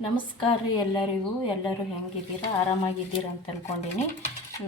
ನಮಸ್ಕಾರ ರೀ ಎಲ್ಲರಿಗೂ. ಎಲ್ಲರೂ ಹೆಂಗಿದ್ದೀರಾ? ಆರಾಮಾಗಿದ್ದೀರಾ ಅಂತ ಅಂದ್ಕೊಂಡೀನಿ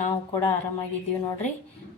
ನಾವು ಕೂಡ ಆರಾಮಾಗಿದ್ದೀವಿ ನೋಡಿರಿ.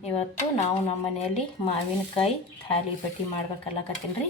ಇವತ್ತು ನಾವು ನಮ್ಮ ಮನೆಯಲ್ಲಿ ಮಾವಿನಕಾಯಿ ಥಾಲಿ ಪಟ್ಟಿ ಮಾಡ್ಬೇಕಲ್ಲಕತ್ತೀನಿ ರೀ.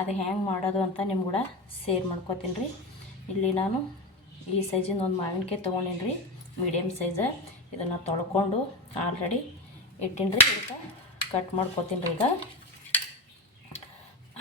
ಅದು ಹೆಂಗೆ ಮಾಡೋದು ಅಂತ ನಿಮ್ಗೆ ಕೂಡ ಸೇರ್ ಮಾಡ್ಕೋತೀನಿ ರೀ. ಇಲ್ಲಿ ನಾನು ಈ ಸೈಜಿಂದ ಒಂದು ಮಾವಿನಕಾಯಿ ತೊಗೊಂಡೀನಿ ರೀ. Medium size. ಇದನ್ನು ತೊಳ್ಕೊಂಡು ಆಲ್ರೆಡಿ ಇಟ್ಟಿನಿ ರೀ. ಇದಕ್ಕೆ ಕಟ್ ಮಾಡ್ಕೋತೀನಿ ರೀ ಈಗ.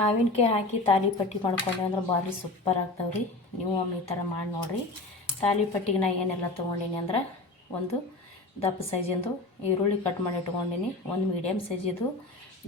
ಮಾವಿನಕಾಯಿ ಹಾಕಿ ತಾಲಿಪಟ್ಟಿ ಮಾಡ್ಕೊಂಡೆ ಅಂದ್ರೆ ಭಾರಿ ಸೂಪರ್ ಆಗ್ತಾವೆ ರೀ ನೀವು ಒಮ್ಮೆ ಈ ಥರ ಮಾಡಿ ನೋಡಿರಿ. ತಾಲಿಪಟ್ಟಿಗೆ ನಾ ಏನೆಲ್ಲ ತೊಗೊಂಡೀನಿ ಅಂದ್ರೆ ಒಂದು ದಪ್ಪ ಸೈಜಿಂದು ಈರುಳ್ಳಿ ಕಟ್ ಮಾಡಿ ಇಟ್ಕೊಂಡೀನಿ. ಒಂದು ಮೀಡಿಯಮ್ ಸೈಜಿದು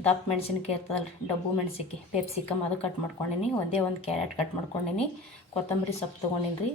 ದಪ್ಪ ಮೆಣಸಿನ್ಕಾಯಿ ಇರ್ತದಲ್ಲ ರೀ ಡಬ್ಬು ಮೆಣಸಿನ್ಕಾಯಿ ಪೆಪ್ಸಿಕಮ್ ಅದು ಕಟ್ ಮಾಡ್ಕೊಂಡೀನಿ. ಒಂದೇ ಒಂದು ಕ್ಯಾರೆಟ್ ಕಟ್ ಮಾಡ್ಕೊಂಡೀನಿ. ಕೊತ್ತಂಬರಿ ಸೊಪ್ಪು ತೊಗೊಂಡೀನಿ ರೀ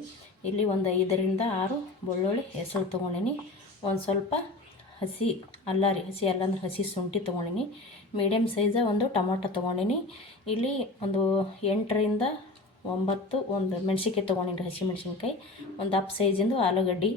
ಇಲ್ಲಿ ಒಂದು ಐದರಿಂದ ಆರು ಬೆಳ್ಳುಳ್ಳಿ ಹೆಸರು ತೊಗೊಂಡೀನಿ. ಒಂದು ಸ್ವಲ್ಪ ಹಸಿ, ಅಲ್ಲ ರೀ, ಹಸಿ ಅಲ್ಲ ಅಂದ್ರೆ ಹಸಿ ಶುಂಠಿ ತೊಗೊಂಡೀನಿ. ಮೀಡಿಯಮ್ ಸೈಜ ಒಂದು ಟೊಮೊಟೊ ತೊಗೊಂಡಿನಿ. ಇಲ್ಲಿ ಒಂದು ಎಂಟರಿಂದ ಒಂಬತ್ತು ಒಂದು ಮೆಣ್ಸಿನ್ಕಾಯಿ ತೊಗೊಂಡಿನಿ ಹಸಿ ಮೆಣಸಿನ್ಕಾಯಿ. ಒಂದು ಹಪ್ ಸೈಜಿಂದು ಆಲೂಗಡ್ಡೆ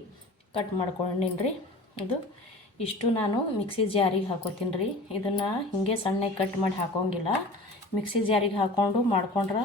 ಕಟ್ ಮಾಡ್ಕೊಂಡಿನಿ ರೀ ಇದು ಇಷ್ಟು ನಾನು ಮಿಕ್ಸಿ ಜಾರಿಗೆ ಹಾಕೋತೀನಿ ರೀ ಇದನ್ನು ಹಿಂಗೆ ಸಣ್ಣಗೆ ಕಟ್ ಮಾಡಿ ಹಾಕೋಂಗಿಲ್ಲ. ಮಿಕ್ಸಿ ಜಾರಿಗೆ ಹಾಕ್ಕೊಂಡು ಮಾಡ್ಕೊಂಡ್ರೆ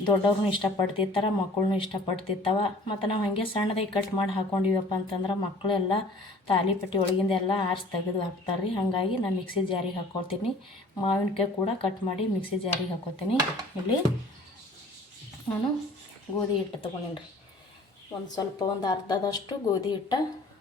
ದೊಡ್ಡವ್ರನ್ನೂ ಇಷ್ಟಪಡ್ತಿರ್ತಾರೆ ಮಕ್ಕಳನ್ನೂ ಇಷ್ಟಪಡ್ತಿರ್ತಾವೆ. ಮತ್ತು ನಾವು ಹಾಗೆ ಸಣ್ಣದಾಗಿ ಕಟ್ ಮಾಡಿ ಹಾಕೊಂಡಿವಪ್ಪ ಅಂತಂದ್ರೆ ಮಕ್ಕಳು ಎಲ್ಲ ತಾಲಿಪಟ್ಟಿ ಒಳಗಿಂದ ಎಲ್ಲ ಆರಿಸಿ ತೆಗೆದು ಹಾಕ್ತಾರೆ ರೀ ಹಾಗಾಗಿ ನಾನು ಮಿಕ್ಸಿ ಜಾರಿಗೆ ಹಾಕ್ಕೊಳ್ತೀನಿ ಮಾವಿನಕಾಯಿ ಕೂಡ ಕಟ್ ಮಾಡಿ ಮಿಕ್ಸಿ ಜಾರಿಗೆ ಹಾಕ್ಕೊತೀನಿ ಇಲ್ಲಿ ನಾನು ಗೋಧಿ ಹಿಟ್ಟು ತೊಗೊಂಡೀನಿ ರೀ ಒಂದು ಸ್ವಲ್ಪ ಒಂದು ಅರ್ಧದಷ್ಟು ಗೋಧಿ ಹಿಟ್ಟು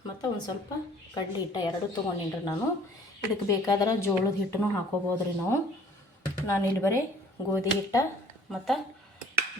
ಮತ್ತು ಒಂದು ಸ್ವಲ್ಪ ಕಡಲೆ ಹಿಟ್ಟು ಎರಡು ತೊಗೊಂಡೀನಿ ರೀ ನಾನು. ಇದಕ್ಕೆ ಬೇಕಾದ್ರೆ ಜೋಳದ ಹಿಟ್ಟನ್ನು ಹಾಕೋಬೋದು ರೀ ನಾವು. ಇಲ್ಲಿ ಬರೀ ಗೋಧಿ ಹಿಟ್ಟು ಮತ್ತು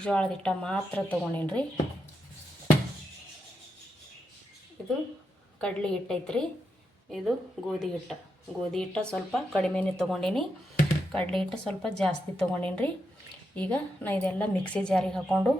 ಜೋಳದ ಹಿಟ್ಟ ಮಾತ್ರ ತೊಗೊಂಡೀನಿ ರೀ ಇದು ಕಡ್ಲೆ ಹಿಟ್ಟು ಐತ್ರಿ. ಇದು ಗೋಧಿ ಹಿಟ್ಟು. ಗೋಧಿ ಹಿಟ್ಟ ಸ್ವಲ್ಪ ಕಡಿಮೆನೆ ತೊಗೊಂಡೀನಿ. ಕಡಲೆ ಹಿಟ್ಟು ಸ್ವಲ್ಪ ಜಾಸ್ತಿ ತೊಗೊಂಡೀನಿ ರೀ ಈಗ ನಾ ಇದೆಲ್ಲ ಮಿಕ್ಸಿ ಜಾರಿಗೆ ಹಾಕ್ಕೊಂಡು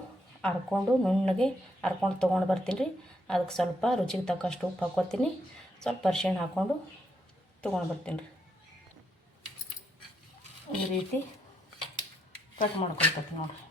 ಹರ್ಕೊಂಡು ನುಣ್ಣಗೆ ಹರ್ಕೊಂಡು ತೊಗೊಂಡು ಬರ್ತೀನಿ ರೀ ಅದಕ್ಕೆ ಸ್ವಲ್ಪ ರುಚಿಗೆ ತಕ್ಕಷ್ಟು ಉಪ್ಪು ಹಾಕೋತೀನಿ ಸ್ವಲ್ಪ ಅರ್ಶಿಣ ಹಾಕ್ಕೊಂಡು ತೊಗೊಂಡು ಬರ್ತೀನಿ ರೀ ಈ ರೀತಿ ಕಟ್ ಮಾಡ್ಕೊಳ್ತೀನಿ ನೋಡಿರಿ.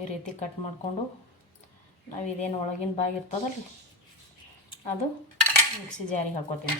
ಈ ರೀತಿ ಕಟ್ ಮಾಡಿಕೊಂಡು ನಾವು ಇದೇನು ಒಳಗಿನ ಬಾಗಿ ಇರ್ತದಲ್ಲ ಅದು ಮಿಕ್ಸಿ ಜಾರಿಗೆ ಹಾಕೋತೀನಿ.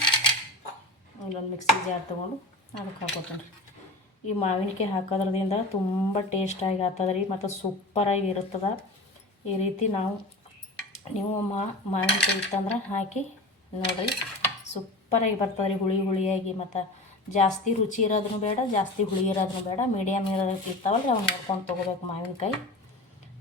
ಇಲ್ಲೊಂದು ಮಿಕ್ಸಿ ಜಾರ್ ತೊಗೊಂಡು ಅದಕ್ಕೆ ಹಾಕೋತೀನಿ. ಈ ಮಾವಿನಕಾಯಿ ಹಾಕೋದ್ರದಿಂದ ತುಂಬ ಟೇಸ್ಟಾಗಿ ಆಗ್ತದೆ ರೀ ಮತ್ತು ಸೂಪರಾಗಿ ಇರುತ್ತದೆ. ಈ ರೀತಿ ನಾವು ನೀವು ಮಾವಿನಕಾಯಿ ಇತ್ತಂದ್ರೆ ಹಾಕಿ ನೋಡಿರಿ ಸೂಪರಾಗಿ ಬರ್ತದೆ ರೀ ಹುಳಿ ಹುಳಿಯಾಗಿ ಮತ್ತು ಜಾಸ್ತಿ ರುಚಿ ಇರೋದನ್ನು ಬೇಡ, ಜಾಸ್ತಿ ಹುಳಿ ಇರೋದನ್ನು ಬೇಡ ಮೀಡಿಯಮ್ ಇರೋದಕ್ಕೆ ಇರ್ತಾವಲ್ಲ ಅವ್ನು ನೋಡ್ಕೊಂಡು ತೊಗೋಬೇಕು ಮಾವಿನಕಾಯಿ.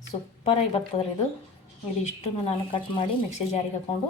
ಸೂಪರಾಗಿ ಬರ್ತದ್ರಿ ಇದು. ಇದಿಷ್ಟು ನಾನು ಕಟ್ ಮಾಡಿ ಮಿಕ್ಸಿ ಜಾರಿಗೆ ಹಾಕ್ಕೊಂಡು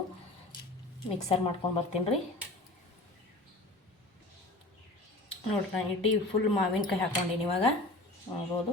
ಮಿಕ್ಸರ್ ಮಾಡ್ಕೊಂಡು ಬರ್ತೀನಿ ರೀ ನೋಡ್ರಿ ನಾನು ಇಡ್ಲಿ ಫುಲ್ ಮಾವಿನಕಾಯಿ ಹಾಕ್ಕೊಂಡೀನಿ ಇವಾಗ. ನೋಡ್ಬೋದು.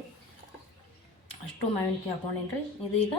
ಅಷ್ಟು ಮಾವಿನಕಾಯಿ ಹಾಕ್ಕೊಂಡೀನಿ ರೀ ಇದು ಈಗ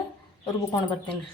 ರುಬ್ಕೊಂಡು ಬರ್ತೀನಿ ರೀ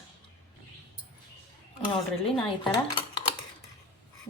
ನೋಡ್ರಿ ಇಲ್ಲಿ ನಾ ಈ ಥರ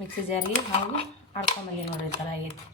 ಮಿಕ್ಸಿ ಜಾರಿಗೆ ಹಾಕಿ ಆಡ್ಕೊಂಬಂದಿ ನೋಡ್ರಿ ಈ ಥರ ಆಗೈತಿ.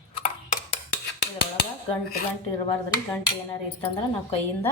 ಇದರೊಳಗೆ ಗಂಟು ಗಂಟು ಇರಬಾರ್ದು ರೀ ಗಂಟು ಏನಾರು ಇತ್ತಂದ್ರೆ ನಾವು ಕೈಯಿಂದ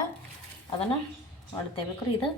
ಅದನ್ನು ಮಾಡ್ತೇಬೇಕು ರೀ ಇದು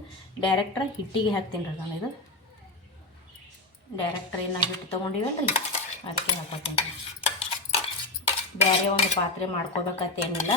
ಡೈರೆಕ್ಟ್ರ ಹಿಟ್ಟಿಗೆ ಹಾಕ್ತೀನಿ ರೀ ನಾನು ಇದು. ಡೈರೆಕ್ಟ್ರ ಏನು ಹಿಟ್ಟು ತೊಗೊಂಡಿವಲ್ಲ ರೀ ಅದಕ್ಕೆ ಹಾಕೋತೀನಿ ರೀ. ಬೇರೆ ಒಂದು ಪಾತ್ರೆ ಮಾಡ್ಕೋಬೇಕತ್ತೇನಿಲ್ಲ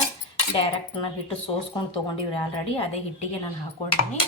ಡೈರೆಕ್ಟ್ ನಾವು ಹಿಟ್ಟು ಸೋಸ್ಕೊಂಡು ತೊಗೊಂಡಿವ್ರಿ ಆಲ್ರೆಡಿ ಅದೇ ಹಿಟ್ಟಿಗೆ ನಾನು ಹಾಕ್ಕೊಂಡಿನಿ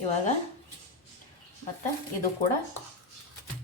ಇವಾಗ ಮತ್ತು ಇದು ಕೂಡ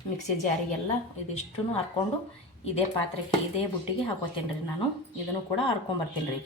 ಮಿಕ್ಸಿ ಜಾರಿಗೆಲ್ಲ ಇದಿಷ್ಟು ಹರ್ಕೊಂಡು ಇದೇ ಪಾತ್ರೆಗೆ ಇದೇ ಬುಟ್ಟಿಗೆ ಹಾಕೋತೀನಿ ರೀ ನಾನು. ಇದನ್ನು ಕೂಡ ಹರ್ಕೊಂಬರ್ತೀನಿ ರೀ.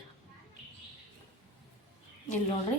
ಇಲ್ಲಿ ನೋಡ್ರಿ.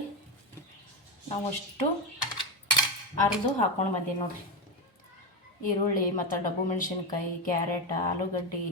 ನಾವು ಅಷ್ಟು ಅರ್ದು ಹಾಕ್ಕೊಂಡು ಬಂದೀವಿ ನೋಡಿರಿ. ಈರುಳ್ಳಿ ಮತ್ತು ಡಬ್ಬು ಮೆಣಸಿನ್ಕಾಯಿ, ಕ್ಯಾರೆಟ್, ಆಲೂಗಡ್ಡೆ,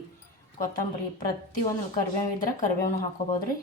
ಕೊತ್ತಂಬರಿ ಪ್ರತಿಯೊಂದು ಕರಿಬೇವು ಇದ್ರೆ ಕರಿಬೇವನು ಹಾಕ್ಕೋಬೋದು ರೀ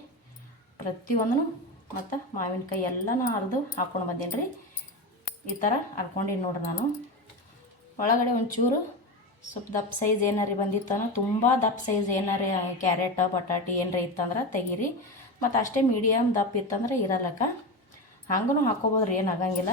ಪ್ರತಿಯೊಂದೂ ಮತ್ತು ಮಾವಿನಕಾಯಿ ಎಲ್ಲನೂ ಅರ್ದು ಹಾಕ್ಕೊಂಡು ಬಂದೀನಿ ರೀ ಈ ಥರ ಹರ್ಕೊಂಡೀನಿ ನೋಡ್ರಿ ನಾನು. ಒಳಗಡೆ ಒಂಚೂರು ಸ್ವಲ್ಪ ದಪ್ಪ ಸೈಜ್ ಏನಾರೀ ಬಂದಿತ್ತಂದ್ರೆ ತುಂಬ ದಪ್ಪ ಸೈಜ್ ಏನಾರೀ ಕ್ಯಾರೆಟ್, ಬಟಾಟಿ ಏನಾರ ಇತ್ತಂದ್ರೆ ತೆಗೀರಿ. ಮತ್ತು ಅಷ್ಟೇ ಮೀಡಿಯಮ್ ದಪ್ಪ ಇತ್ತಂದ್ರೆ ಇರಲ್ಲಕ್ಕ. ಹಂಗೂ ಹಾಕ್ಕೋಬೋದು ರೀ ಏನು ಆಗಂಗಿಲ್ಲ.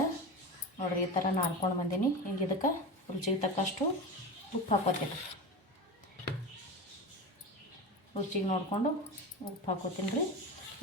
ನೋಡಿರಿ ಈ ಥರ ನಾನು ಅನ್ಕೊಂಡು ಬಂದೀನಿ. ಈಗ ಇದಕ್ಕೆ ರುಚಿಗೆ ತಕ್ಕಷ್ಟು ಉಪ್ಪು ಹಾಕೋತೀನಿ. ರುಚಿಗೆ ನೋಡಿಕೊಂಡು ಉಪ್ಪು ಹಾಕೋತೀನಿ ರೀ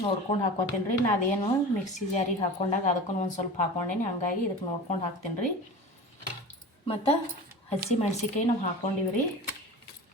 ನೋಡ್ಕೊಂಡು ಹಾಕೋತೀನಿ ರೀ ನಾ ಅದೇನು ಮಿಕ್ಸಿ ಜಾರಿಗೆ ಹಾಕ್ಕೊಂಡಾಗ ಅದಕ್ಕೂ ಒಂದು ಸ್ವಲ್ಪ ಹಾಕ್ಕೊಂಡೇನಿ ಹಂಗಾಗಿ ಇದಕ್ಕೆ ನೋಡ್ಕೊಂಡು ಹಾಕ್ತೀನಿ ರೀ ಮತ್ತು ಹಸಿ ಮೆಣಸಿಕಾಯಿ ನಾವು ಹಾಕ್ಕೊಂಡಿವಿ ರೀ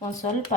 ಒಂದು ಸ್ವಲ್ಪ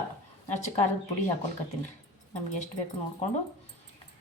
ಅಚ್ಚ ಖಾರದ ಪುಡಿ ಹಾಕೊಳ್ಕತ್ತೀನಿ. ರೀ ನಮ್ಗೆ ಎಷ್ಟು ಬೇಕು ನೋಡಿಕೊಂಡು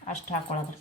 ಅಷ್ಟು ಹಾಕ್ಕೊಳ್ಳೋದ್ರಿ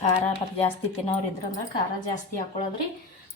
ಖಾರ ಮತ್ತು ಜಾಸ್ತಿ ತಿನ್ನೋರು ಇದ್ರಂದ್ರೆ ಖಾರ ಜಾಸ್ತಿ ಹಾಕ್ಕೊಳ್ಳೋದ್ರಿ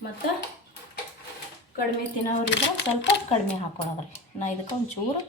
ಮತ್ತು ಕಡಿಮೆ ತಿನ್ನೋರಿದ್ರೆ ಸ್ವಲ್ಪ ಕಡಿಮೆ ಹಾಕ್ಕೊಳ್ಳೋದ್ರಿ ನಾ ಇದಕ್ಕೆ ಒಂಚೂರು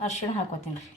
ಅರ್ಶಿಣ ಹಾಕೋತೀನಿ ರೀ.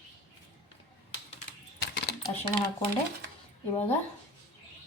ಅರಿಶಿಣ ಹಾಕ್ಕೊಂಡೆ ಇವಾಗ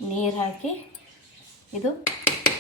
ನೀರು ಹಾಕಿ ಇದು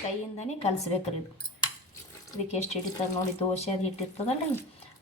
ಕೈಯಿಂದನೇ ಕಲಿಸ್ಬೇಕ್ರಿ ಇದು. ಇದಕ್ಕೆ ಎಷ್ಟು ಹಿಡಿತದೆ ನೋಡಿ, ದೋಸೆ ಅದು ಹಿಟ್ಟಿರ್ತದಲ್ಲ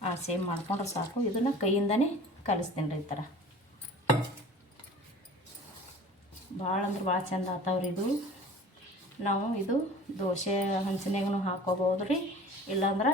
ಆ ಸೇಮ್ ಮಾಡ್ಕೊಂಡ್ರೆ ಸಾಕು. ಇದನ್ನು ಕೈಯಿಂದನೇ ಕಲಿಸ್ತೀನಿ ರೀ ಈ ಥರ ಭಾಳ ಅಂದ್ರೆ ಭಾಳ ಚಂದ ಆತಾವ್ರಿ ಇದು. ನಾವು ಇದು ದೋಸೆ ಹಂಚಿನಾಗೂ ಹಾಕೋಬೋದು ರೀ ಇಲ್ಲಾಂದ್ರೆ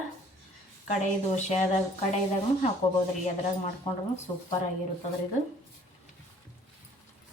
ಕಡೆ ದೋಸೆದಾಗ ಕಡೆದಾಗೂ ಹಾಕೋಬೋದು ರೀ ಅದ್ರಾಗ ಮಾಡ್ಕೊಂಡ್ರು ಸೂಪರಾಗಿರುತ್ತದೆ ರೀ ಇದು.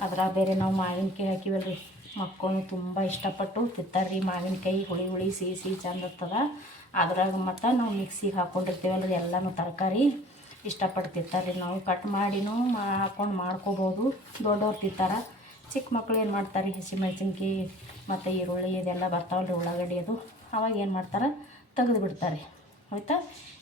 ಅದ್ರಾಗ ಬೇರೆ ನಾವು ಮಾವಿನಕಾಯಿ ಹಾಕಿವಲ್ಲ ರೀ ಮಕ್ಕಳು ತುಂಬ ಇಷ್ಟಪಟ್ಟು ತಿಂತಾರೆ ರೀ ಮಾವಿನಕಾಯಿ ಹುಳಿ ಹುಳಿ ಸಿಹಿ ಸಿಹಿ ಚಂದ ಇರ್ತದ ಅದ್ರಾಗ ಮತ್ತು ನಾವು ಮಿಕ್ಸಿಗೆ ಹಾಕ್ಕೊಂಡಿರ್ತೀವಲ್ಲ ರೀ ಎಲ್ಲನೂ ತರಕಾರಿ ಇಷ್ಟಪಟ್ಟು ತಿಂತಾರೆ ರೀ ನಾವು ಕಟ್ ಮಾಡಿನೂ ಹಾಕ್ಕೊಂಡು ಮಾಡ್ಕೋಬೋದು ದೊಡ್ಡವ್ರು ತಿಂತಾರೆ. ಚಿಕ್ಕ ಮಕ್ಕಳು ಏನು ಮಾಡ್ತಾರೆ? ಹಸಿಮೆಣ್ಸಿನ್ಕಾಯಿ ಮತ್ತು ಈರುಳ್ಳಿ ಇದೆಲ್ಲ ಬರ್ತಾವಲ್ಲ ರೀ ಉಳ್ಳಾಗಡ್ಡಿ ಅದು. ಅವಾಗ ಏನು ಮಾಡ್ತಾರೆ? ತೆಗೆದು ಬಿಡ್ತಾರೆ. ಆಯಿತಾ?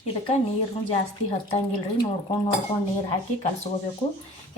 ಇದಕ್ಕೆ ನೀರನ್ನು ಜಾಸ್ತಿ ಹತ್ತಂಗಿಲ್ಲ ರೀ ನೋಡ್ಕೊಂಡು ನೋಡ್ಕೊಂಡು ನೀರು ಹಾಕಿ ಕಲಸ್ಕೋಬೇಕು.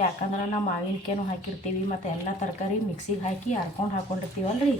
ಯಾಕಂದ್ರೆ ನಾವು ಮಾವಿನಕಾಯಿನೂ ಹಾಕಿರ್ತೀವಿ, ಮತ್ತು ಎಲ್ಲ ತರಕಾರಿ ಮಿಕ್ಸಿಗೆ ಹಾಕಿ ಹರ್ಕೊಂಡು ಹಾಕ್ಕೊಂಡಿರ್ತೀವಲ್ಲ ರೀ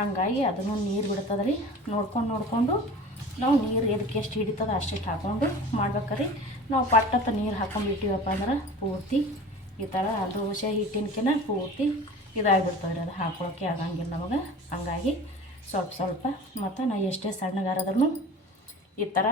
ಹಂಗಾಗಿ ಅದನ್ನು ನೀರು ಬಿಡ್ತದೆ ರೀ ನೋಡ್ಕೊಂಡು ನೋಡಿಕೊಂಡು ನಾವು ನೀರು ಎದಕ್ಕೆ ಎಷ್ಟು ಹಿಡಿತದ ಅಷ್ಟೆಷ್ಟು ಹಾಕ್ಕೊಂಡು ಮಾಡ್ಬೇಕ್ರಿ. ನಾವು ಪಟ್ಟತ್ತ ನೀರು ಹಾಕೊಂಡ್ಬಿಟ್ಟಿವಪ್ಪ ಅಂದ್ರೆ ಪೂರ್ತಿ ಈ ಥರ ದೋಸೆ ಹಿಟ್ಟಿನಕಿನ ಪೂರ್ತಿ ಇದಾಗಿಬಿಡ್ತವೆ ರೀ ಅದು ಹಾಕೊಳ್ಳೋಕ್ಕೆ ಆಗಂಗಿಲ್ಲ ನಮಗೆ. ಹಂಗಾಗಿ ಸ್ವಲ್ಪ ಸ್ವಲ್ಪ ಮತ್ತು ನಾ ಎಷ್ಟೇ ಸಣ್ಣಗಾರದ್ರೂ ಈ ಥರ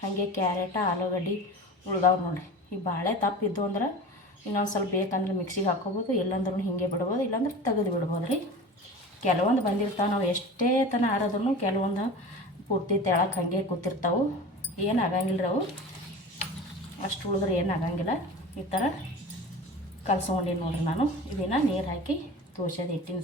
ಹಾಗೆ ಕ್ಯಾರೆಟ, ಆಲೂಗಡ್ಡೆ ಉಳ್ದಾವ್ ನೋಡಿರಿ. ಈ ಬಾಳೆ ತಪ್ಪಿದ್ದು ಅಂದ್ರೆ ಇನ್ನೊಂದು ಸ್ವಲ್ಪ ಬೇಕಂದ್ರೆ ಮಿಕ್ಸಿಗೆ ಹಾಕ್ಕೋಬೋದು ಇಲ್ಲಾಂದ್ರೂ ಹಿಂಗೆ ಬಿಡ್ಬೋದು, ಇಲ್ಲಾಂದ್ರೆ ತೆಗೆದು ಬಿಡ್ಬೋದು ರೀ. ಕೆಲವೊಂದು ಬಂದಿರ್ತಾವೆ ನಾವು ಎಷ್ಟೇ ತನ ಆರೋದ್ರೂ ಕೆಲವೊಂದು ಪೂರ್ತಿ ತೆಳಕ್ಕೆ ಹಾಗೆ ಕೂತಿರ್ತಾವೆ. ಏನು ಆಗಂಗಿಲ್ಲ ಅವು. ಅಷ್ಟು ಉಳಿದ್ರೆ ಏನು ಆಗಂಗಿಲ್ಲ. ಈ ಥರ ಕಲ್ಸ್ಕೊಂಡಿನಿ ನೋಡ್ರಿ ನಾನು. ಇದನ್ನು ನೀರು ಹಾಕಿ ದೋಸೆದ ಹಿಟ್ಟಿನ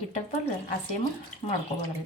ಹಿಟ್ಟಪ್ಪಲ್ಲ ಆ ಸೇಮ್ ಮಾಡ್ಕೊಬೋದ್ರಿ.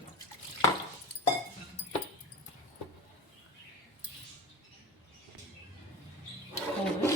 ಇದು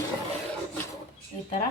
ಈ ಥರ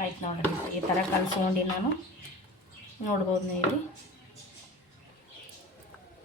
ಆಯ್ತು ನೋಡ್ರಿ. ಈ ಥರ ಕಲ್ಸ್ಕೊಂಡು ನಾನು. ನೋಡ್ಬೋದು ನೀವು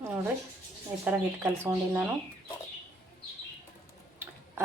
ನೋಡ್ರಿ, ಈ ಥರ ಹಿಟ್ಟು ಕಲ್ಸ್ಕೊಂಡು ನಾನು.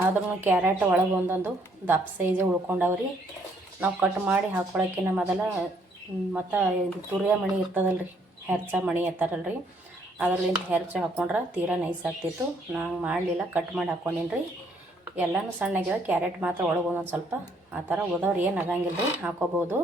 ಆದ್ರೂ ಕ್ಯಾರೆಟ್ ಒಳಗೆ ಒಂದೊಂದು ದಪ್ಪ ಸೈಜ್ ಉಳ್ಕೊಂಡವ್ರಿ. ನಾವು ಕಟ್ ಮಾಡಿ ಹಾಕ್ಕೊಳಕ್ಕಿನ ಮೊದಲ ಮತ್ತು ಇದು ತುರಿಯ ಮಣಿ ಇರ್ತದಲ್ಲ ರೀ ಹೆರ್ಚ ಮಣಿ ಎತ್ತಾರಲ್ಲ ರೀ ಅದರಲ್ಲಿಂದ ಹೆರ್ಚ ಹಾಕ್ಕೊಂಡ್ರೆ ತೀರಾ ನೈಸ್ ಆಗ್ತಿತ್ತು. ನಾನು ಮಾಡಲಿಲ್ಲ ಕಟ್ ಮಾಡಿ ಹಾಕ್ಕೊಂಡಿನಿ ರೀ ಎಲ್ಲನೂ ಸಣ್ಣಗಿರೋ ಕ್ಯಾರೆಟ್ ಮಾತ್ರ ಒಳಗೆ ಸ್ವಲ್ಪ. ಆ ಥರ ಓದೋರು ಏನು ಆಗಂಗಿಲ್ಲ ರೀ ಹಾಕೋಬೋದು.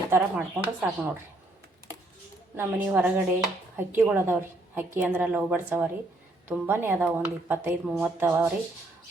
ಈ ಥರ ಮಾಡ್ಕೊಂಡ್ರೆ ಸಾಕು ನೋಡ್ರಿ. ನಮ್ಮ ಮನೆ ಹೊರಗಡೆ ಹಕ್ಕಿಗಳು ಅದಾವೆ ರೀ ಹಕ್ಕಿ ಅಂದ್ರೆ ಲವ್ ಬರ್ಡ್ಸ್ ಅವ ರೀ. ತುಂಬಾ ಅದಾವೆ, ಒಂದು ಇಪ್ಪತ್ತೈದು, ಮೂವತ್ತು ಅವ ರೀ.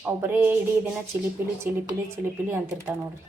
ಅವು ಬರೀ ಇಡೀ ದಿನ ಚಿಲಿಪಿಲಿ ಚಿಲಿಪಿಲಿ ಚಿಲಿಪಿಲಿ ಅಂತಿರ್ತಾವೆ ನೋಡಿರಿ.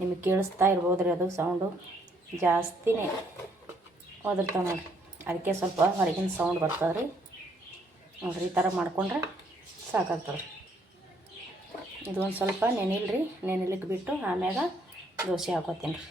ನಿಮಗೆ ಕೇಳಿಸ್ತಾ ಇರ್ಬೋದು ರೀ ಅದು ಸೌಂಡು. ಜಾಸ್ತಿನೇ ಒದರ್ತಾವೆ ನೋಡಿರಿ. ಅದಕ್ಕೆ ಸ್ವಲ್ಪ ಹೊರಗಿನ ಸೌಂಡ್ ಬರ್ತದೆ ರೀ. ನೋಡಿರಿ, ಈ ಥರ ಮಾಡ್ಕೊಂಡ್ರೆ ಸಾಕಾಗ್ತದೆ ಇದು ಒಂದು ಸ್ವಲ್ಪ ನೆನಿಲ್ರಿ ನೆನಿಲಿಕ್ಕೆ ಬಿಟ್ಟು ಆಮ್ಯಾಗ ದೋಸೆ ಹಾಕೋತೀನಿ ರೀ.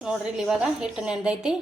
ನೋಡ್ರಿ ಇಲ್ಲಿ ಇವಾಗ ಹಿಟ್ಟು ನೆಂದೈತಿ.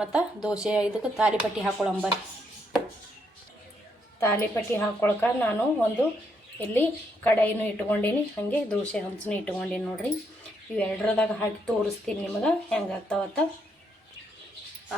ಮತ್ತು ದೋಸೆ ಇದಕ್ಕೆ ತಾಲಿಪಟ್ಟಿ ಹಾಕೊಳ್ಳಂಬರ್ರಿ ತಾಲಿಪಟ್ಟಿ ಹಾಕ್ಕೊಳಕ್ಕೆ ನಾನು ಒಂದು ಇಲ್ಲಿ ಕಡಾಯಿನೂ ಇಟ್ಕೊಂಡೀನಿ, ಹಾಗೆ ದೋಸೆ ಹಂಚನೂ ಇಟ್ಕೊಂಡೀನಿ ನೋಡಿರಿ. ಇವೆರಡರದಾಗ ಹಾಕಿ ತೋರಿಸ್ತೀನಿ ನಿಮಗೆ, ಹೆಂಗೆ ಆಗ್ತಾವತ್ತ.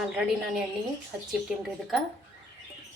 ಆಲ್ರೆಡಿ ನಾನು ಎಣ್ಣೆ ಹಚ್ಚಿಟ್ಟೀನಿ ರೀ ಇದಕ್ಕೆ.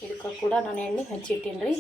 ಇದಕ್ಕೆ ಕೂಡ ನಾನು ಎಣ್ಣೆ ಹಚ್ಚಿಟ್ಟೀನಿ ರೀ.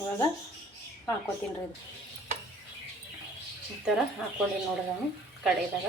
ಇವಾಗ ಹಾಕೋತೀನಿ ರೀ ಈ ಥರ ಹಾಕ್ಕೊಂಡೀನಿ ನೋಡ್ರಿ ನಾನು ಕಡಾಯಿದಾಗ.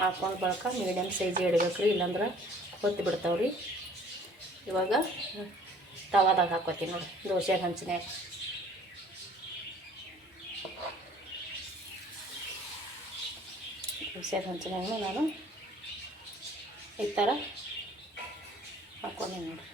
ಹಾಕೊಂಡು ಬಳಕ ಮೀಡಿಯಮ್ ಸೈಜ್ ಇಡಬೇಕು ರೀ ಇಲ್ಲಾಂದ್ರೆ ಹೊತ್ತು ಬಿಡ್ತಾವೆ ರೀ ಇವಾಗ ತವಾದಾಗ ಹಾಕೋತೀನಿ ನೋಡಿ, ದೋಸೆ ಹಂಚಿನ್ಯಾಗ ದೋಸೆ ಹಂಚಿನ ನಾನು ಈ ಥರ ಹಾಕೊಂಡೀನಿ ನೋಡಿ.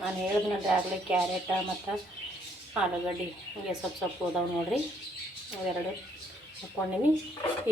ನಾನು ಹೇಳಿದ್ನಲ್ರಿ ಆಗಲೇ, ಕ್ಯಾರೆಟ ಮತ್ತು ಆಲೂಗಡ್ಡೆ, ಹೀಗೆ ಸ್ವಲ್ಪ ಸ್ವಲ್ಪ ಹೋದಾವೆ ನೋಡಿರಿ. ಅವೆರಡು ಹಾಕ್ಕೊಂಡೀನಿ.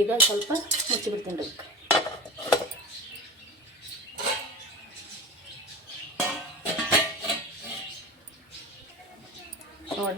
ಈಗ ಸ್ವಲ್ಪ ಮುಚ್ಚಿಬಿಡ್ತೀನಿ ರೀ.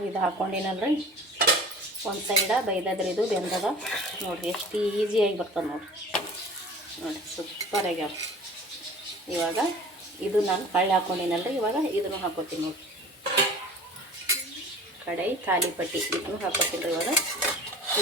ಇದು ಹಾಕ್ಕೊಂಡಿನಲ್ರಿ ಒಂದು ಸೈಡ ಬೈದದ್ರಿ ಇದು ಬೆಂದದ. ನೋಡಿರಿ ಎಷ್ಟು ಈಸಿಯಾಗಿ ಬರ್ತದೆ ನೋಡಿರಿ. ನೋಡಿ ಸೂಪರ್ ಆಗ್ಯಾವ. ಇವಾಗ ಇದು ನಾನು ಕಳ್ಳಿ ಹಾಕ್ಕೊಂಡಿನಲ್ರಿ ಇವಾಗ ಇದನ್ನು ಹಾಕೋತೀನಿ ನೋಡಿ ಕಡಾಯಿ ಖಾಲಿ ಪಟ್ಟಿ ಇದನ್ನು ಹಾಕೋತೀನಿ ಇವಾಗ.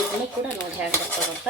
ಇದನ್ನು ಕೂಡ ನೋಡಿ ಹೇಗೆ ಬರ್ತದಂತ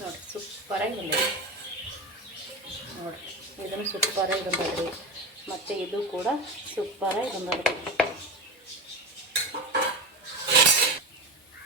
ನೋಡಿ ಸೂಪರಾಗಿ ಇಲ್ಲ ನೋಡಿ ಇದನ್ನು ಸೂಪರಾಗಿ ಬಂದದ್ರಿ. ಮತ್ತು ಇದು ಕೂಡ ಸೂಪರಾಗಿ ಬಂದದ್ರಿ.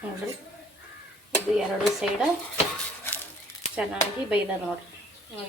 ನೋಡಿರಿ ಇದು ಎರಡು ಸೈಡ ಚೆನ್ನಾಗಿ ಬೈದ ನೋಡಿರಿ.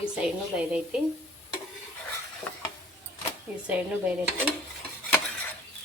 ಈ ಸೈಡ್ನು ಬೈದೈತಿ ಈ ಸೈಡ್ನು ಬೈದೈತಿ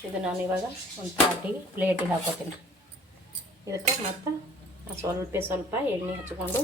ಇದು ನಾನು ಇವಾಗ ಒಂದು ತಾಟಿಗೆ ಪ್ಲೇಟಿಗೆ ಹಾಕೋತೀನಿ. ಇದಕ್ಕೆ ಮತ್ತು ಸ್ವಲ್ಪ ಸ್ವಲ್ಪ ಎಣ್ಣೆ ಹಚ್ಕೊಂಡು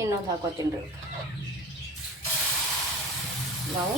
ಇನ್ನೊಂದು ಹಾಕೋತೀನಿ ರೀ. ನಾವು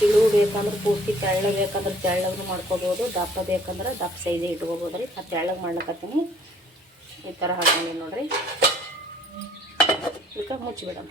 ತಿಳು ಬೇಕಂದ್ರೆ ಪೂರ್ತಿ ತೆಳ್ಳಗೆ ಬೇಕಂದ್ರೆ ತೆಳ್ಳಗೂ ಮಾಡ್ಕೋಬೋದು, ದಪ್ಪ ಬೇಕಂದ್ರೆ ದಪ್ಪ ಸೈಜ್ ಇಟ್ಕೋಬೋದು ರೀ. ಮತ್ತು ತೆಳ್ಳಗೆ ಮಾಡ್ಲಕತ್ತೀನಿ. ಈ ಥರ ಹಾಕೊಂಡಿ ನೋಡಿರಿ. ಇದಕ್ಕೆ ಮುಚ್ಚಿಬಿಡೋಣ.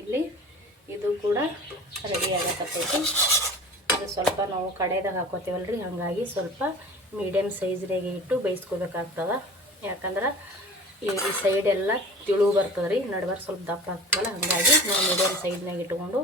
ಇಲ್ಲಿ ಇದು ಕೂಡ ರೆಡಿ ಆಗಕತ್ತೈತಿ. ಇದು ಸ್ವಲ್ಪ ನಾವು ಕಡೆದಾಗ ಹಾಕೋತೀವಲ್ಲ ರೀ ಹಾಗಾಗಿ ಸ್ವಲ್ಪ ಮೀಡಿಯಮ್ ಸೈಜ್ನಾಗೆ ಇಟ್ಟು ಬೇಯಿಸ್ಕೋಬೇಕಾಗ್ತದ. ಯಾಕಂದ್ರೆ ಈ ಸೈಡೆಲ್ಲ ತಿಳು ಬರ್ತದೆ ರೀ ನಡ್ಬಾರ್ದು ಸ್ವಲ್ಪ ದಪ್ಪ ಆಗ್ತದಲ್ಲ, ಹಾಗಾಗಿ ನಾವು ಮೀಡಿಯಮ್ ಸೈಜ್ನಾಗೆ ಇಟ್ಕೊಂಡು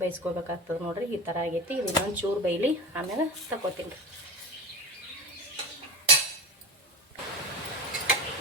ಬೇಯಿಸ್ಕೋಬೇಕಾಗ್ತದೆ ನೋಡ್ರಿ, ಈ ಥರ ಆಗೈತಿ. ಇದು ಇನ್ನೊಂದು ಚೂರು ಬೈಲಿ ಆಮೇಲೆ ತಗೋತೀನಿ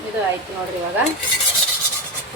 ಇದು ಆಯ್ತು ನೋಡ್ರಿ ಇವಾಗ.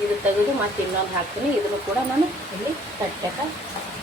ಇದು ತೆಗೆದು ಮತ್ತೆ ಇನ್ನೊಂದು ಹಾಕ್ತೀನಿ. ಇದನ್ನು ಕೂಡ ನಾನು ಇಲ್ಲಿ ತಟ್ಟೆಕ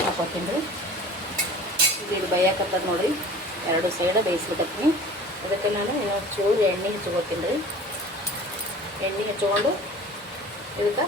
ಹಾಕೋತೀನಿ ರೀ. ಇದು ಇದು ಬೈಯಾಕತ್ತದ ನೋಡಿ ಎರಡು ಸೈಡ ಬೇಯಿಸ್ಬಿಟ್ಟತೀನಿ ಅದಕ್ಕೆ ನಾನು ಇನ್ನೊಂದು ಚೂರು ಎಣ್ಣೆ ಹಚ್ಕೋತೀನಿ ರೀ. ಎಣ್ಣೆ ಹಚ್ಕೊಂಡು ಇದಕ್ಕೆ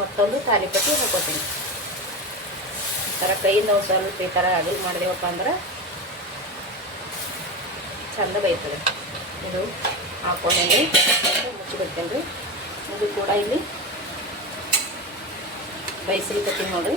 ಮತ್ತೊಂದು ತಾಲಿಪಟ್ಟಿ ಹಾಕೋತೀನಿ ಥರ ಕೈಯಿಂದ ಒಂದು ಸ್ವಲ್ಪ ಈ ಥರ ಅದು ಮಾಡಿದೆವಪ್ಪ ಅಂದ್ರೆ ಚಂದ ಬೈತದೆ. ಇದು ಹಾಕೊಂಡೇನಿ ಮುಚ್ಚಿಬಿಡ್ತೇನೆ ರೀ ಇದು ಕೂಡ ಇಲ್ಲಿ ಬೈಸ್ಲಿಕತ್ತೀನಿ ನೋಡ್ರಿ.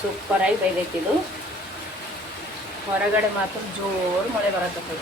ಸೂಪರಾಗಿ ಬೈದೈತಿ ಇದು. ಹೊರಗಡೆ ಮಾತ್ರ ಜೋರು ಮಳೆ ಬರಕತ್ತದ.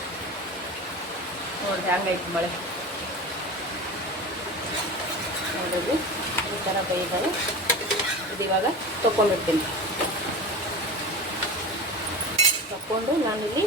ನೋಡ್ರಿ ಹಂಗೈತಿ ಮಳೆ. ನೋಡೋದು ಈ ಥರ ಬೈದರೆ ಇದು ಇವಾಗ ತೊಗೊಂಡಿರ್ತೀನಿ. ತಗೊಂಡು ನಾನಿಲ್ಲಿ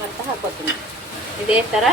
ಮತ್ತೆ ಹಾಕೋತೀನಿ. ಇದೇ ಥರ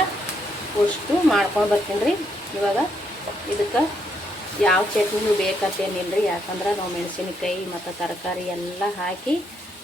ಅಷ್ಟು ಮಾಡ್ಕೊಂಡು ಬರ್ತೀನಿ ರೀ. ಇವಾಗ ಇದಕ್ಕೆ ಯಾವ ಚಟ್ನಿನೂ ಬೇಕಂತೇನಿಲ್ಲ ರೀ ಯಾಕಂದ್ರೆ ನಾವು ಮೆಣಸಿನಕಾಯಿ ಮತ್ತು ತರಕಾರಿ ಎಲ್ಲ ಹಾಕಿ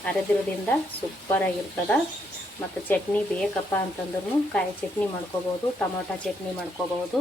ಅರೆದಿರೋದ್ರಿಂದ ಸೂಪರಾಗಿರ್ತದೆ ಮತ್ತು ಚಟ್ನಿ ಬೇಕಪ್ಪ ಅಂತಂದ್ರೂ ಕಾಯಿ ಚಟ್ನಿ ಮಾಡ್ಕೋಬೋದು, ಟೊಮೊಟೊ ಚಟ್ನಿ ಮಾಡ್ಕೋಬೋದು.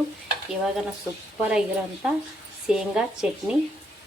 ಇವಾಗ ನಾನು ಸೂಪರಾಗಿರೋಂಥ ಶೇಂಗಾ ಚಟ್ನಿ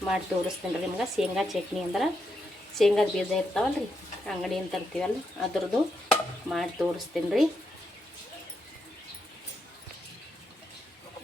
ಮಾಡಿ ತೋರಿಸ್ತೀನಿ ರೀ ನಿಮ್ಗೆ. ಶೇಂಗಾ ಚಟ್ನಿ ಅಂದ್ರೆ ಶೇಂಗಾದ ಬೀಜ ಇರ್ತಾವಲ್ಲ ರೀ ಅಂಗಡಿಯಿಂದ ತರ್ತೀವಲ್ಲ ಅದ್ರದ್ದು ಮಾಡಿ ತೋರಿಸ್ತೀನಿ ರೀ.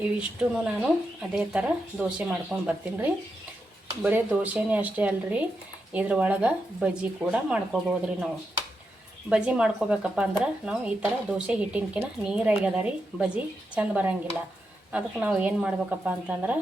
ಇವಿಷ್ಟು ನಾನು ಅದೇ ಥರ ದೋಸೆ ಮಾಡ್ಕೊಂಡು ಬರ್ತೀನಿ ರೀ. ಬರೀ ದೋಸೆನೇ ಅಷ್ಟೇ ಅಲ್ರಿ, ಇದ್ರ ಒಳಗೆ ಬಜ್ಜಿ ಕೂಡ ಮಾಡ್ಕೋಬೋದು ರೀ ನಾವು. ಬಜ್ಜಿ ಮಾಡ್ಕೋಬೇಕಪ್ಪ ಅಂದ್ರೆ ನಾವು ಈ ಥರ ದೋಸೆ ಹಿಟ್ಟಿನಕಿನ ನೀರಾಗ್ಯದ ರೀ, ಬಜ್ಜಿ ಚಂದ ಬರೋಂಗಿಲ್ಲ. ಅದಕ್ಕೆ ನಾವು ಏನು ಮಾಡ್ಬೇಕಪ್ಪ ಅಂತಂದ್ರೆ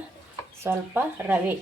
ಸ್ವಲ್ಪ ರವೆ.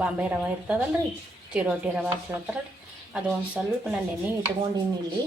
ಬಾಂಬೆ ರವೆ ಇರ್ತದಲ್ಲ ರೀ ಚಿರೋಟಿ ರವೆ ಹೇಳ್ತಾರಲ್ಲ ಅದು ಒಂದು ಸ್ವಲ್ಪ ನಾನು ನೆನೆ ಇಟ್ಕೊಂಡಿನಿ ಇಲ್ಲಿ.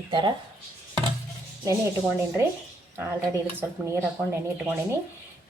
ಈ ಥರ ನೆನೆ ಇಟ್ಕೊಂಡಿನಿ ರೀ ಆಲ್ರೆಡಿ ಇದಕ್ಕೆ ಸ್ವಲ್ಪ ನೀರು ಹಾಕೊಂಡು ನೆನೆ ಇಟ್ಕೊಂಡೀನಿ.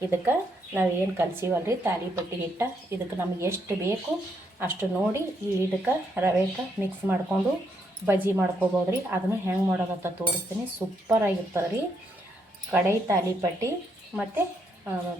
ಇದಕ್ಕೆ ನಾವು ಏನು ಕಲಸಿವಲ್ಲ ರೀ ತಾಲಿಪಟ್ಟಿ ಹಿಟ್ಟ. ಇದಕ್ಕೆ ನಮಗೆ ಎಷ್ಟು ಬೇಕು ಅಷ್ಟು ನೋಡಿ ಈ ಇದಕ್ಕೆ ರವೆಗೆ ಮಿಕ್ಸ್ ಮಾಡಿಕೊಂಡು ಬಜ್ಜಿ ಮಾಡ್ಕೋಬೋದು ರೀ ಅದನ್ನು ಹೆಂಗೆ ಮಾಡೋದಂತ ತೋರಿಸ್ತೀನಿ. ಸೂಪರಾಗಿರ್ತದೆ ರೀ ಕಡಾಯಿ ತಾಲಿಪಟ್ಟಿ ಮತ್ತು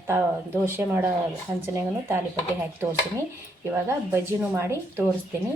ತ, ದೋಸೆ ಮಾಡೋ ಹಂಚನೆಗೂ ತಾಲಿಪಟ್ಟಿ ಹಾಕಿ ತೋರಿಸ್ತೀನಿ ಇವಾಗ ಬಜ್ಜಿನೂ ಮಾಡಿ ತೋರಿಸ್ತೀನಿ.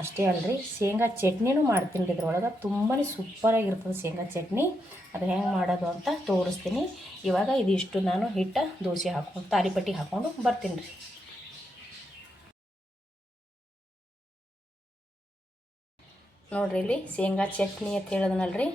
ಅಷ್ಟೇ ಅಲ್ಲರಿ ಶೇಂಗಾ ಚಟ್ನಿನೂ ಮಾಡ್ತೀನಿ ಇದ್ರೊಳಗೆ. ತುಂಬಾ ಸೂಪರಾಗಿರ್ತದೆ ಶೇಂಗಾ ಚಟ್ನಿ. ಅದು ಹೆಂಗೆ ಮಾಡೋದು ಅಂತ ತೋರಿಸ್ತೀನಿ. ಇವಾಗ ಇದಿಷ್ಟು ನಾನು ಹಿಟ್ಟ, ದೋಸೆ ಹಾಕೊಂಡು ತಾಲಿಪಟ್ಟಿ ಹಾಕ್ಕೊಂಡು ಬರ್ತೀನಿ ರೀ. ನೋಡ್ರಿ ಇಲ್ಲಿ ಶೇಂಗಾ ಚಟ್ನಿ ಅಂತ ಹೇಳಿದ್ನಲ್ರಿ.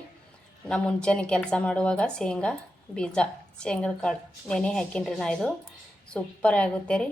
ನಾ ಮುಂಚೆನೇ ಕೆಲಸ ಮಾಡುವಾಗ ಶೇಂಗಾ ಬೀಜ ಶೇಂಗದ ಕಾಳು ನೆನೆ ಹಾಕಿನ್ರಿ ನಾ ಇದು. ಸೂಪರ್ ಆಗುತ್ತೆ ರೀ.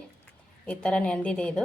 ಈ ಥರ ನೆಂದಿದೆ ಇದು.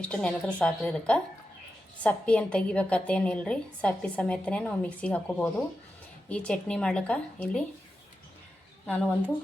ಇಷ್ಟು ನೆನೆದ್ರೆ ಸಾಕ್ರಿ ಇದಕ್ಕೆ. ಸಪ್ಪಿ ಏನು ತೆಗಿಬೇಕತ್ತೇನಿಲ್ಲ ರೀ ಸಪ್ಪಿ ಸಮೇತನೇ ನಾವು ಮಿಕ್ಸಿಗೆ ಹಾಕೋಬೋದು. ಈ ಚಟ್ನಿ ಮಾಡ್ಲಿಕ್ಕೆ ಇಲ್ಲಿ ನಾನು ಒಂದು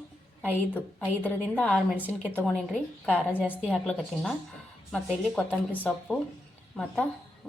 ಐದು, ಐದರದಿಂದ ಆರು ಮೆಣಸಿನ್ಕಾಯಿ ತೊಗೊಂಡೀನಿ ರೀ ಖಾರ ಜಾಸ್ತಿ ಹಾಕ್ಲಿಕತ್ತೀನಿ. ನಾ ಮತ್ತು ಇಲ್ಲಿ ಕೊತ್ತಂಬರಿ ಸೊಪ್ಪು, ಮತ್ತು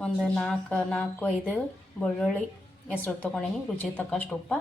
ಒಂದು ನಾಲ್ಕು ನಾಲ್ಕು, ಐದು ಬೆಳ್ಳುಳ್ಳಿ ಹೆಸರು ತೊಗೊಂಡೀನಿ. ರುಚಿಗೆ ತಕ್ಕಷ್ಟು ಉಪ್ಪ.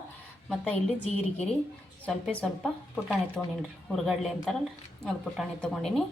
ಮತ್ತು ಇಲ್ಲಿ ಜೀರಿಗಿರಿ ರೀ ಸ್ವಲ್ಪ ಸ್ವಲ್ಪ ಪುಟಾಣಿ ತೊಗೊಂಡೀನಿ ರೀ. ಹುರ್ಗಡ್ಲೆ ಅಂತಾರಲ್ಲ ಅದು ಪುಟಾಣಿ ತೊಗೊಂಡಿನಿ.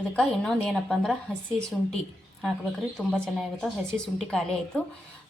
ಇದಕ್ಕೆ ಇನ್ನೊಂದು ಏನಪ್ಪ ಅಂದ್ರೆ ಹಸಿ ಶುಂಠಿ ಹಾಕ್ಬೇಕ್ರಿ, ತುಂಬ ಚೆನ್ನಾಗಿರುತ್ತೆ. ಹಸಿ ಶುಂಠಿ ಖಾಲಿ ಆಯಿತು.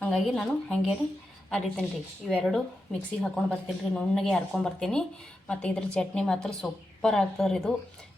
ಹಾಗಾಗಿ ನಾನು ಹಾಗೇ ಅರಿತೀನಿ ರೀ. ಇವೆರಡು ಮಿಕ್ಸಿಗೆ ಹಾಕೊಂಡು ಬರ್ತೀನಿ ರೀ, ನುಣ್ಣಗೆ ಹರ್ಕೊಂಡು ಬರ್ತೀನಿ. ಮತ್ತು ಇದ್ರ ಚಟ್ನಿ ಮಾತ್ರ ಸೂಪರ್ ಆಗ್ತದೆ ಇದು.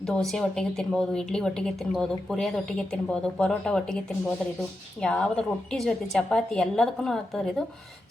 ದೋಸೆ ಒಟ್ಟಿಗೆ ತಿನ್ಬೋದು, ಇಡ್ಲಿ ಒಟ್ಟಿಗೆ ತಿನ್ಬೋದು, ಪುರಿಯೋದ ಒಟ್ಟಿಗೆ ತಿನ್ಬೋದು, ಪರೋಟ ಒಟ್ಟಿಗೆ ತಿನ್ಬೋದು ರೀ ಇದು. ಯಾವ್ದು ರೊಟ್ಟಿ ಜೊತೆ ಚಪಾತಿ ಎಲ್ಲದಕ್ಕೂ ಆಗ್ತದೆ ಇದು.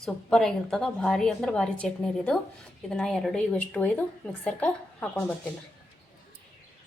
ಸೂಪರಾಗಿರ್ತದೆ ಭಾರಿ ಅಂದ್ರೆ ಭಾರಿ ಚಟ್ನಿ ರೀ ಇದು. ಇದನ್ನು ಎರಡು ಇವೆಷ್ಟು ಒಯ್ದು ಮಿಕ್ಸರ್ಗೆ ಹಾಕೊಂಡು ಬರ್ತೀನಿ.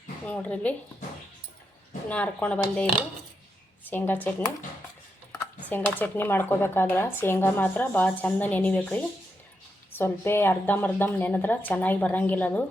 ರೀ ನೋಡ್ರಿ ಇಲ್ಲಿ ನಾರ್ಕೊಂಡು ಬಂದೆ ಇದು ಶೇಂಗಾ ಚಟ್ನಿ. ಶೇಂಗಾ ಚಟ್ನಿ ಮಾಡ್ಕೋಬೇಕಾದ್ರೆ ಶೇಂಗಾ ಮಾತ್ರ ಭಾಳ ಚಂದ ನೆನಿಬೇಕು ರೀ ಸ್ವಲ್ಪ ಅರ್ಧಮರ್ಧಮ್ ನೆನೆದ್ರೆ ಚೆನ್ನಾಗಿ ಬರೋಂಗಿಲ್ಲ ಅದು.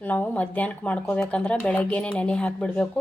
ನಾವು ಮಧ್ಯಾಹ್ನಕ್ಕೆ ಮಾಡ್ಕೋಬೇಕಂದ್ರೆ ಬೆಳಗ್ಗೆನೇ ನೆನೆ ಹಾಕಿಬಿಡಬೇಕು.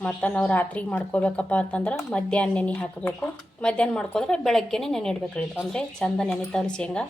ಮತ್ತು ನಾವು ರಾತ್ರಿಗೆ ಮಾಡ್ಕೋಬೇಕಪ್ಪ ಅಂತಂದ್ರೆ ಮಧ್ಯಾಹ್ನ ನೆನೆ ಹಾಕಬೇಕು. ಮಧ್ಯಾಹ್ನ ಮಾಡ್ಕೋದ್ರೆ ಬೆಳಗ್ಗೆನೇ ನೆನೆಯಿಡ್ಬೇಕು ರೀ ಇದು. ಅಂದರೆ ಚಂದ ನೆನೆತಾವ್ರಿ ಶೇಂಗಾ.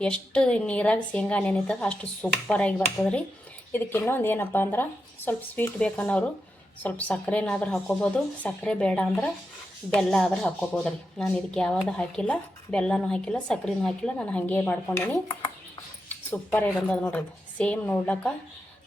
ಎಷ್ಟು ನೀರಾಗಿ ಶೇಂಗಾ ನೆನೆತದ ಅಷ್ಟು ಸೂಪರಾಗಿ ಬರ್ತದೆ ರೀ. ಇದಕ್ಕೆ ಇನ್ನೊಂದು ಏನಪ್ಪ ಅಂದ್ರೆ ಸ್ವಲ್ಪ ಸ್ವೀಟ್ ಬೇಕನ್ನೋರು ಸ್ವಲ್ಪ ಸಕ್ಕರೆನಾದ್ರೂ ಹಾಕ್ಕೋಬೋದು. ಸಕ್ಕರೆ ಬೇಡ ಅಂದ್ರೆ ಬೆಲ್ಲ ಆದ್ರೆ ಹಾಕ್ಕೋಬೋದು ರೀ. ನಾನು ಇದಕ್ಕೆ ಯಾವುದು ಹಾಕಿಲ್ಲ. ಬೆಲ್ಲನೂ ಹಾಕಿಲ್ಲ ಸಕ್ಕರೆನೂ ಹಾಕಿಲ್ಲ. ನಾನು ಹಾಗೆ ಮಾಡ್ಕೊಂಡೀನಿ. ಸೂಪರಾಗಿ ಬಂದದ ನೋಡ್ರಿ ಸೇಮ್ ನೋಡ್ಲಕ್ಕ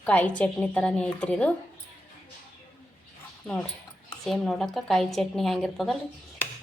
ಕಾಯಿ ಚಟ್ನಿ ಥರನೇ ಐತ್ರಿ ಇದು. ನೋಡಿರಿ ಸೇಮ್ ನೋಡಕ್ಕೆ ಕಾಯಿ ಚಟ್ನಿ ಹೆಂಗಿರ್ತದಲ್ಲ ರೀ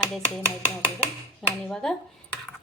ಅದೇ ಸೇಮ್ ಐತೆ ನೋಡಿರಿ ಇದು. ನಾನಿವಾಗ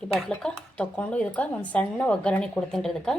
ಈ ಬಟ್ಲಕ್ಕೆ ತೊಗೊಂಡು ಇದಕ್ಕೆ ಒಂದು ಸಣ್ಣ ಒಗ್ಗರಣೆ ಕೊಡ್ತೀನಿ ರೀ ಇದಕ್ಕೆ.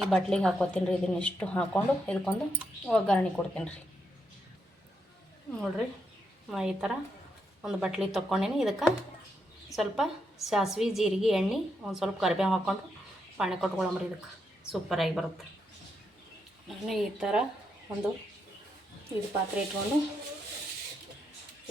ಈ ಬಟ್ಲಿಗೆ ಹಾಕೋತೀನಿ ರೀ, ಇದನ್ನ ಇಷ್ಟು ಹಾಕ್ಕೊಂಡು ಇದಕ್ಕೊಂದು ಒಗ್ಗರಣೆ ಕೊಡ್ತೀನಿ ರೀ. ನೋಡಿರಿ ಈ ಥರ ಒಂದು ಬಟ್ಲಿಗೆ ತೊಗೊಂಡೇನಿ ಇದಕ್ಕೆ ಸ್ವಲ್ಪ ಸಾಸ್ವೆ, ಜೀರಿಗೆ, ಎಣ್ಣೆ, ಒಂದು ಸ್ವಲ್ಪ ಕರಿಬೇವು ಹಾಕ್ಕೊಂಡು ಪಾಣಿ ಕೊಟ್ಕೊಳ್ಳಂಬ್ರಿ ಇದಕ್ಕೆ. ಸೂಪರಾಗಿ ಬರುತ್ತೆ. ನಾನು ಈ ಥರ ಒಂದು ಇದು ಪಾತ್ರೆ ಇಟ್ಕೊಂಡು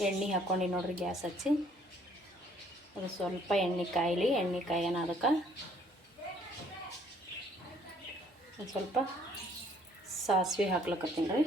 ಎಣ್ಣೆ ಹಾಕ್ಕೊಂಡು ನೋಡ್ರಿ ಗ್ಯಾಸ್ ಹಚ್ಚಿ. ಅದು ಸ್ವಲ್ಪ ಎಣ್ಣೆ ಕಾಯಲಿ, ಎಣ್ಣೆ ಕಾಯೋಣ ಅದಕ್ಕೆ ಒಂದು ಸ್ವಲ್ಪ ಸಾಸಿವೆ ಹಾಕ್ಲಕತ್ತೀನಿ ರೀ.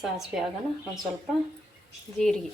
ಸಾಸಿವೆ ಆಗೋಣ ಒಂದು ಸ್ವಲ್ಪ ಜೀರಿಗೆ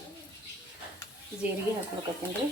ಜೀರಿಗೆ ಹಾಕ್ಲಕತ್ತೀನಿ ರೀ.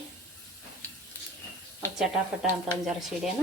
ಚಟಾಪಟ ಅಂತ ಒಂದು ಜರ ಸಿಡಿಯೋಣ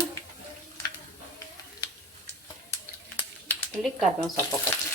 ಇಲ್ಲಿ ಕರ್ಬೇವು ಸೊಪ್ಪು ಹಾಕೋತೀನಿ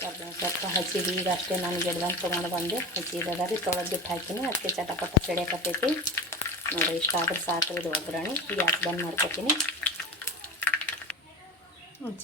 ಕರ್ಬೇವು ಸೊಪ್ಪು ಹಚ್ಚಿದ್ದು ಈಗ ಅಷ್ಟೇ ನಾನು ಗಿಡದಾಗ ತೊಗೊಂಡು ಬಂದೆ. ಹಚ್ಚಿದ ರೀ ತೊಳೆದ್ಬಿಟ್ಟು ಹಾಕಿನಿ. ಅದಕ್ಕೆ ಚಟಪಟ ಸೆಳೆಯಕತ್ತೈತಿ. ನೋಡಿ ಇಷ್ಟಾದ್ರೆ ಸಾಕು ಇದು ಒಗ್ಗರಣೆ. ಗ್ಯಾಸ್ ಬಂದ್ ಮಾಡ್ಕೊತೀನಿ.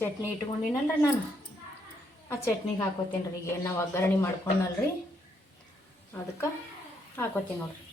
ಚಟ್ನಿ ಇಟ್ಕೊಂಡಿನಲ್ರಿ ನಾನು. ಆ ಚಟ್ನಿಗೆ ಹಾಕೋತೀನಿ ರೀ ಈಗ. ನಾವು ಒಗ್ಗರಣೆ ಮಾಡ್ಕೊಂಡಲ್ರಿ ಅದಕ್ಕೆ ಹಾಕೋತೀನಿ ನೋಡಿರಿ.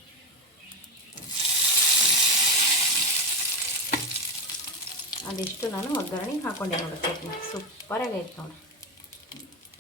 ಅದಿಷ್ಟು ನಾನು ಒಗ್ಗರಣೆ ಹಾಕೊಂಡೆ ನೋಡಿ ಚಟ್ನಿ. ಸೂಪರಾಗಿ ಆಯ್ತು ನೋಡಿರಿ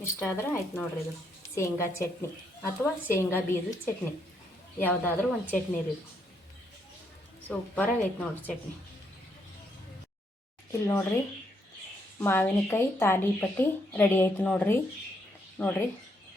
ಇಷ್ಟ ಆದ್ರೆ ಆಯ್ತು ನೋಡಿರಿ ಇದು. ಶೇಂಗಾ ಚಟ್ನಿ ಅಥವಾ ಶೇಂಗಾ ಬೀಜದ ಚಟ್ನಿ. ಯಾವುದಾದ್ರೂ ಒಂದು ಚಟ್ನಿ ರೀ ಸೂಪರಾಗಿ ಆಯ್ತು ನೋಡಿರಿ ಚಟ್ನಿ. ಇಲ್ಲಿ ನೋಡಿರಿ ಮಾವಿನಕಾಯಿ ತಾಲಿಪಟ್ಟಿ ರೆಡಿ ಆಯ್ತು ನೋಡಿರಿ. ನೋಡಿರಿ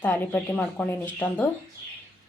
ತಾಲಿಪಟ್ಟಿ ಮಾಡ್ಕೊಂಡೀನಿ ಇಷ್ಟೊಂದು.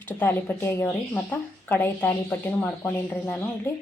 ಇಷ್ಟು ತಾಲಿಪಟ್ಟಿ ಆಗ್ಯಾವ್ರಿ. ಮತ್ತು ಕಡಾಯಿ ತಾಲಿಪಟ್ಟಿನೂ ಮಾಡ್ಕೊಂಡೀನಿ ರೀ ನಾನು ಇಲ್ಲಿ.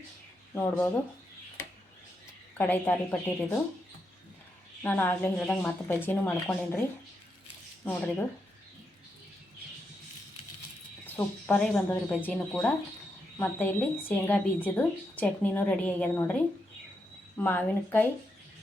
ನೋಡ್ಬೋದು. ಕಡಾಯಿ ತಾಲಿಪಟ್ಟಿ ಇದು ನಾನು ಆಗಲೇ ಹೇಳ್ದಂಗೆ ಮತ್ತೆ ಬಜ್ಜಿನೂ ಮಾಡ್ಕೊಂಡೀನಿ ರೀ ನೋಡ್ರಿ ಇದು. ಸೂಪರೇ ಬಂದದ್ರಿ ಬಜ್ಜಿನೂ ಕೂಡ. ಮತ್ತು ಇಲ್ಲಿ ಶೇಂಗಾ ಬೀಜದು ಚಟ್ನಿನೂ ರೆಡಿ ಆಗ್ಯದ ನೋಡ್ರಿ. ಮಾವಿನಕಾಯಿ,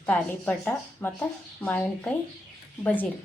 ತಾಲಿಪಟ್ಟ ಮತ್ತು ಮಾವಿನಕಾಯಿ ಬಜ್ಜಿರಿ.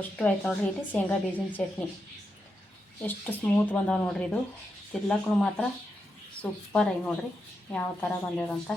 ಅಷ್ಟು ಆಯ್ತು ನೋಡ್ರಿ ಇಲ್ಲಿ ಶೇಂಗಾ ಬೀಜಿನ ಚಟ್ನಿ. ಎಷ್ಟು ಸ್ಮೂತ್ ಬಂದಾವೆ ನೋಡ್ರಿ ಇದು. ತಿರ್ಲಕ್ಕೂ ಮಾತ್ರ ಸೂಪರಾಗಿ ನೋಡ್ರಿ. ಯಾವ ಥರ ಬಂದದಂತ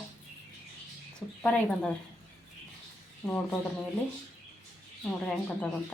ಸೂಪರಾಗಿ ಬಂದದ್ರಿ ನೋಡ್ಬೋದ್ರಿ ನೀವು ಇಲ್ಲಿ ನೋಡ್ರಿ ಹೆಂಗೆ ಬಂದದಂತ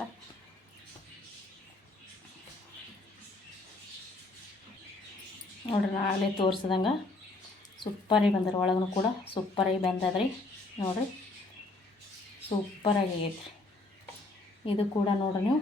ನೋಡ್ರಿ ನಾಳೆ ತೋರಿಸ್ದಂಗೆ. ಸೂಪರಾಗಿ ಬಂದ್ರಿ ಒಳಗೂ ಕೂಡ. ಸೂಪರಾಗಿ ಬಂದದ್ರಿ. ನೋಡಿರಿ. ಸೂಪರಾಗಿ ಆಗೈತೆ. ಇದು ಕೂಡ ನೋಡ್ರಿ ನೀವು.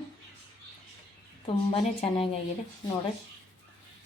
ತುಂಬಾ ಚೆನ್ನಾಗಿ ಆಗಿದೆ. ನೋಡ್ರಿ.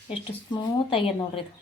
ಎಷ್ಟು ಸ್ಮೂತ್ ಆಗ್ಯದ ನೋಡ್ರಿ ಇದು.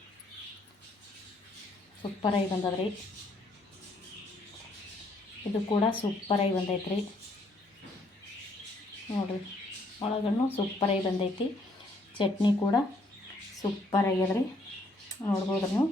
ಸೂಪರಾಗಿ ಬಂದದ್ರಿ. ಇದು ಕೂಡ ಸೂಪರಾಗಿ ಬಂದೈತೆ ರೀ ನೋಡಿರಿ ಒಳಗನ್ನು ಸೂಪರಾಗಿ ಬಂದೈತಿ. ಚಟ್ನಿ ಕೂಡ ಸೂಪರ್ ರೀ ನೋಡ್ಬೋದು ನೀವು.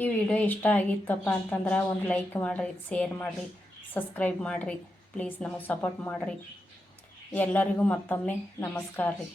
ಈ ವಿಡಿಯೋ ಇಷ್ಟ ಆಗಿತ್ತಪ್ಪ ಅಂತಂದ್ರೆ ಒಂದು ಲೈಕ್ ಮಾಡಿರಿ, ಶೇರ್ ಮಾಡಿರಿ, ಸಬ್ಸ್ಕ್ರೈಬ್ ಮಾಡಿರಿ. ಪ್ಲೀಸ್ ನಮಗೆ ಸಪೋರ್ಟ್ ಮಾಡಿರಿ. ಎಲ್ಲರಿಗೂ ಮತ್ತೊಮ್ಮೆ ನಮಸ್ಕಾರ ರೀ